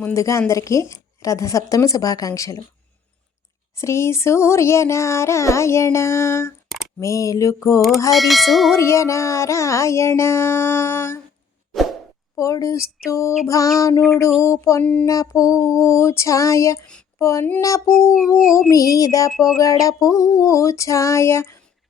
ముందుగా అందరికీ రథసప్తమి శుభాకాంక్షలు. శ్రీ సూర్యనారాయణ మేలుకో హరి సూర్యనారాయణ. పొడుస్తూ భానుడు పొన్న పువ్వు ఛాయ పొన్న పువ్వు మీద పొగడ పువ్వు ఛాయ.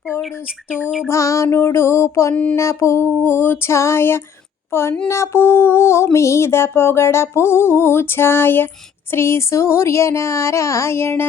పొడుస్తూ భానుడు పొన్న పువ్వు ఛాయ పొన్న పువ్వు మీద పొగడ పూచాయ శ్రీ సూర్యనారాయణ.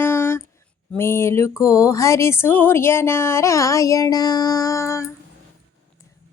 మేలుకో హరి సూర్యనారాయణ.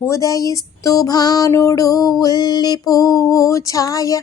ఉదయిస్తు భానుడు ఉల్లి పువ్వు ఛాయ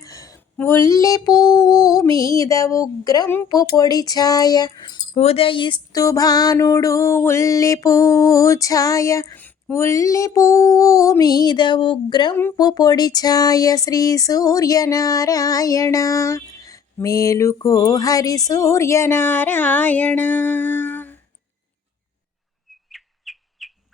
ఉల్లి పువ్వు మీద ఉగ్రంపు పొడి ఛాయ. ఉదయిస్తు భానుడు ఉల్లి పువ్వు ఛాయ ఉల్లి పువ్వు మీద ఉగ్రంపు పొడి ఛాయ శ్రీ సూర్యనారాయణ. మేలుకో హరి సూర్యనారాయణ.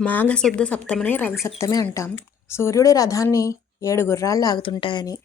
మాఘశుద్ధ సప్తమనే రథసప్తమి అంటాం. సూర్యుడి రథాన్ని ఏడు గుర్రాలు ఆగుతుంటాయని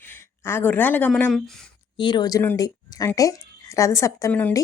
ఆ గుర్రాల గమనం ఈ రోజు నుండి అంటే రథసప్తమి నుండి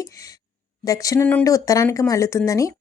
దక్షిణం నుండి ఉత్తరానికి మల్లుతుందని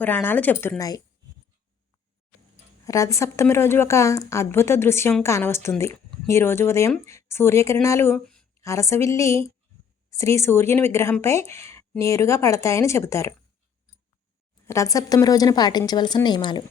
పురాణాలు చెబుతున్నాయి రథసప్తమి రోజు ఒక అద్భుత దృశ్యం కానవస్తుంది. ఈరోజు ఉదయం సూర్యకిరణాలు అరసవిల్లి శ్రీ సూర్యుని విగ్రహంపై నేరుగా పడతాయని చెబుతారు. రథసప్తమి రోజున పాటించవలసిన నియమాలు.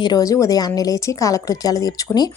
ఈరోజు ఉదయాన్నే లేచి కాలకృత్యాలు తీర్చుకుని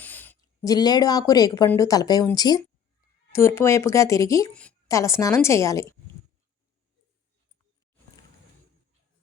జిల్లేడు ఆకు రేగుపండు తలపై ఉంచి తూర్పు వైపుగా తిరిగి తలస్నానం చేయాలి.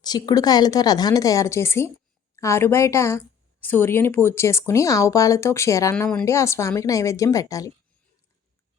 చిక్కుడు కాయలతో రథాన్ని తయారు చేసి ఆరుబయట సూర్యుని పూజ చేసుకుని ఆవు పాలతో క్షీరాన్నం వండి ఆ స్వామికి నైవేద్యం పెట్టాలి.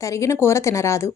తరిగిన కూర తినరాదు.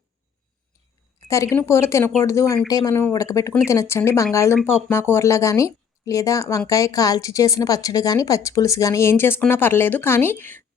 తరిగిన కూర తినకూడదు అంటే మనం ఉడకబెట్టుకుని తినొచ్చండి. బంగాళదుంప ఉప్మా కూరలా కానీ లేదా వంకాయ కాల్చి చేసిన పచ్చడి కానీ పచ్చి పులుసు కానీ ఏం చేసుకున్నా పర్లేదు కానీ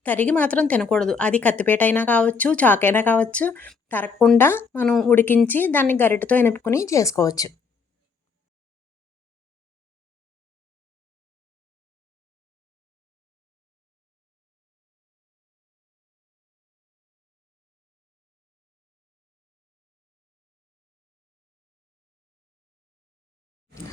తరిగి మాత్రం తినకూడదు. అది కత్తిపేట అయినా కావచ్చు చాకైనా కావచ్చు తరగకుండా మనం ఉడికించి దాన్ని గరిటతో ఎనుపుకుని చేసుకోవచ్చు.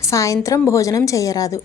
సాయంత్రం భోజనం చేయరాదు.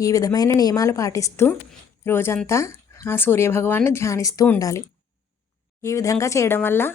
ఈ విధమైన నియమాలు పాటిస్తూ రోజంతా ఆ సూర్యభగవాన్ని ధ్యానిస్తూ ఉండాలి. ఈ విధంగా చేయడం వల్ల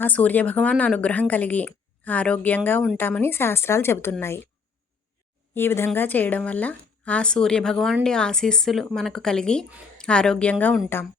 ఆ సూర్యభగవాన్ అనుగ్రహం కలిగి ఆరోగ్యంగా ఉంటామని శాస్త్రాలు చెబుతున్నాయి. ఈ విధంగా చేయడం వల్ల ఆ సూర్యభగవానుడి ఆశీస్సులు మనకు కలిగి ఆరోగ్యంగా ఉంటాం.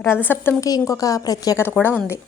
రథసప్తమికి ఇంకొక ప్రత్యేకత కూడా ఉంది.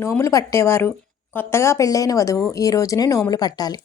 నోములు పట్టేవారు కొత్తగా పెళ్ళైన వధువు ఈ రోజునే నోములు పట్టాలి.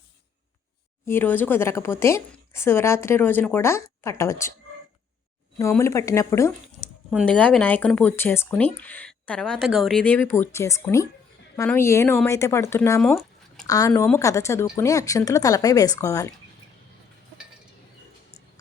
ఈరోజు కుదరకపోతే శివరాత్రి రోజున కూడా పట్టవచ్చు. నోములు పట్టినప్పుడు ముందుగా వినాయకుని పూజ చేసుకుని తర్వాత గౌరీదేవి పూజ చేసుకుని మనం ఏ నోము అయితే పడుతున్నామో ఆ నోము కథ చదువుకుని అక్షంతలు తలపై వేసుకోవాలి.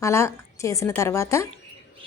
అలా చేసిన తర్వాత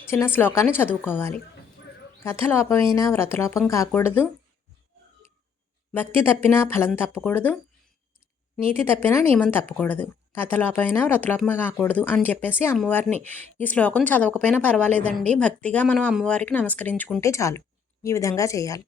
చిన్న శ్లోకాన్ని చదువుకోవాలి. కథ లోపమైన వ్రతలోపం కాకూడదు. భక్తి తప్పినా ఫలం తప్పకూడదు. నీతి తప్పినా నియమం తప్పకూడదు. కథలోపమైనా వ్రతలోపమ కాకూడదు అని చెప్పేసి అమ్మవారిని ఈ శ్లోకం చదవకపోయినా పర్వాలేదండి. భక్తిగా మనం అమ్మవారికి నమస్కరించుకుంటే చాలు. ఈ విధంగా చేయాలి.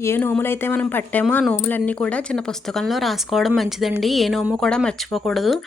ఏ నోములైతే మనం పట్టామో ఆ నోములన్నీ కూడా చిన్న పుస్తకంలో రాసుకోవడం మంచిదండి. ఏ నోము కూడా మర్చిపోకూడదు.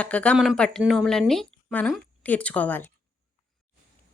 చక్కగా మనం పట్టిన నోములన్నీ మనం తీర్చుకోవాలి.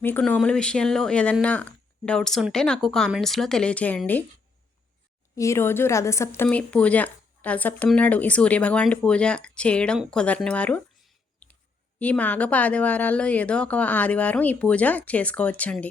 మీకు నోముల విషయంలో ఏదన్నా డౌట్స్ ఉంటే నాకు కామెంట్స్లో తెలియచేయండి. ఈరోజు రథసప్తమి పూజ రథసప్తమి నాడు ఈ సూర్యభగవానుడి పూజ చేయడం కుదరని వారు ఈ మాఘపు ఆదివారాల్లో ఏదో ఒక ఆదివారం ఈ పూజ చేసుకోవచ్చండి.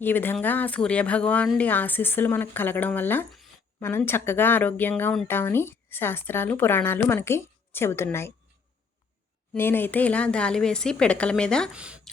ఈ విధంగా ఆ సూర్యభగవానుడి ఆశీస్సులు మనకు కలగడం వల్ల మనం చక్కగా ఆరోగ్యంగా ఉంటామని శాస్త్రాలు పురాణాలు మనకి చెబుతున్నాయి. నేనైతే ఇలా దాలి వేసి పిడకల మీద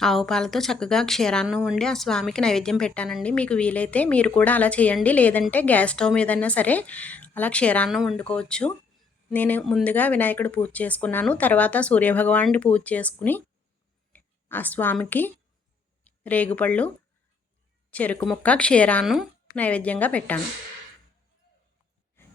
ఆవు పాలతో చక్కగా క్షీరాన్నం వండి ఆ స్వామికి నైవేద్యం పెట్టానండి. మీకు వీలైతే మీరు కూడా అలా చేయండి. లేదంటే గ్యాస్ స్టవ్ మీదన్నా సరే అలా క్షీరాన్నం వండుకోవచ్చు. నేను ముందుగా వినాయకుడు పూజ చేసుకున్నాను. తర్వాత సూర్యభగవానుడి పూజ చేసుకుని ఆ స్వామికి రేగుపళ్ళు చెరుకు ముక్క క్షీరాన్నం నైవేద్యంగా పెట్టాను.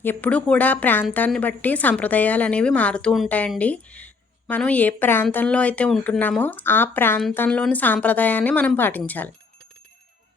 ఎప్పుడూ కూడా ప్రాంతాన్ని బట్టి సంప్రదాయాలు అనేవి మారుతూ ఉంటాయండి. మనం ఏ ప్రాంతంలో అయితే ఉంటున్నామో ఆ ప్రాంతంలోని సాంప్రదాయాన్ని మనం పాటించాలి.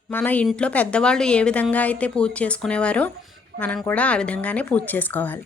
మన ఇంట్లో పెద్దవాళ్ళు ఏ విధంగా అయితే పూజ చేసుకునేవారో మనం కూడా ఆ విధంగానే పూజ చేసుకోవాలి.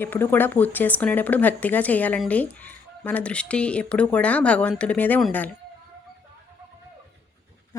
ఎప్పుడు కూడా పూజ చేసుకునేటప్పుడు భక్తిగా చేయాలండి. మన దృష్టి ఎప్పుడూ కూడా భగవంతుడి మీదే ఉండాలి.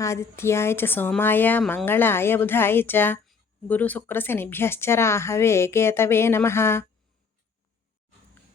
ఆదిత్యాయ చ సోమాయ మంగళాయ బుధాయ చ గురు శుక్ర శనిభ్యశ్చ రాహవే కేతవే నమ.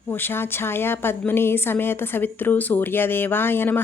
ఉషా ఛాయ పద్మిని సమేత సవిత్రు సూర్యదేవాయ నమ.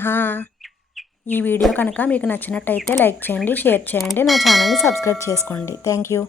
ఈ వీడియో కనుక మీకు నచ్చినట్టయితే లైక్ చేయండి షేర్ చేయండి నా ఛానల్ని సబ్స్క్రైబ్ చేసుకోండి. Thank you.